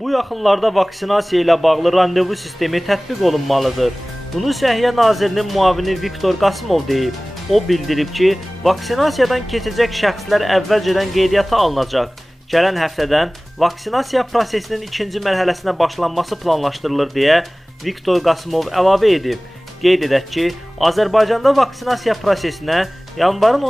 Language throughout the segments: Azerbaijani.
Bu yaxınlarda vaksinasiya ilə bağlı randevu sistemi tətbiq olunmalıdır. Bunu Səhiyyə Nazirinin müavini Viktor Qasımov deyib. O bildirib ki, vaksinasiyadan keçəcək şəxslər əvvəlcədən qeydiyyata alınacaq. Gələn həftədən vaksinasiya prosesinin ikinci mərhələsinə başlanması planlaşdırılır deyə Viktor Qasımov əlavə edib. Qeyd edək ki, Azərbaycanda vaksinasiya prosesinə yanvarın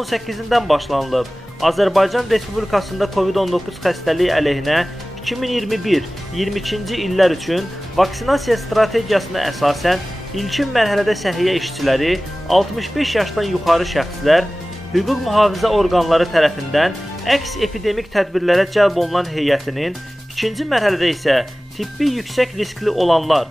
18-dən başlanılıb. Azərbaycan Respublikasında COVID-19 xəstəliyi əleyhinə 2021-22-ci illər üçün vaksinasiya strategiyasına əsasən ilkin mərhələdə səhiyyə işçiləri, 65 yaşdan yuxarı şəxslər, hüquq mühafizə orqanları tərəfindən əks epidemik tədbirlərə cəlb olunan heyətinin, ikinci mərhələdə isə tibbi yüksək riskli olanlar,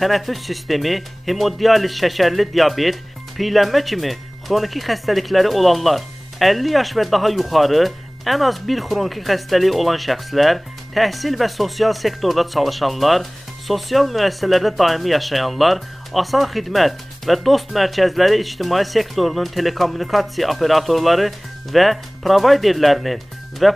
tənəffüs sistemi, hemodializ, şəkərli diabet, piyələnmə kimi xroniki xəstəlikləri olanlar, 50 yaş və daha yuxarı, ən az bir xroniki xəstəliyi olan şəxslər, təhsil və sosial sektorda çalışanlar, sosial müəssisələrdə daimi yaşayanlar, asan xidmət və dost mərkəzləri ictimai sektorunun telekommunikasiya operatorları və provayderlərinin və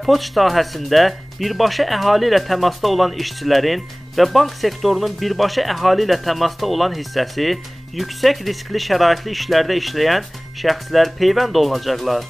poçt sahəsində birbaşa əhali ilə təmasda olan işçilərin və bank sektorunun birbaşa əhali ilə təmasda olan hissəsi yüksək riskli şəraitli işlərdə işləyən şəxslər peyvənd olunacaqlar.